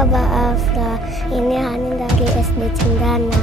Ini Hanin dari SD Cendana.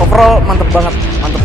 Overall mantep banget, mantep.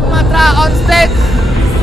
Sumatera on stage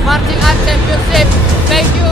marching art championship. Thank you.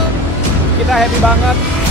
Kita happy banget.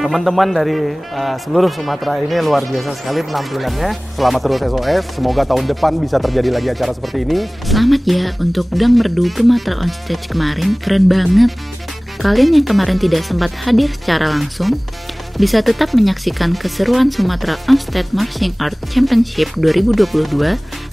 Teman-teman dari uh, seluruh Sumatera ini luar biasa sekali penampilannya. Selamat terus SOS, semoga tahun depan bisa terjadi lagi acara seperti ini. Selamat ya untuk Dang Merdu Sumatera on stage kemarin, keren banget. Kalian yang kemarin tidak sempat hadir secara langsung, bisa tetap menyaksikan keseruan Sumatera on Stage Marching Art Championship 2022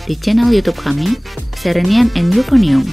di channel YouTube kami, Serenian and Euphonium.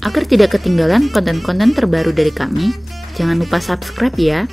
Agar tidak ketinggalan konten-konten terbaru dari kami, jangan lupa subscribe ya.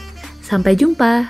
Sampai jumpa!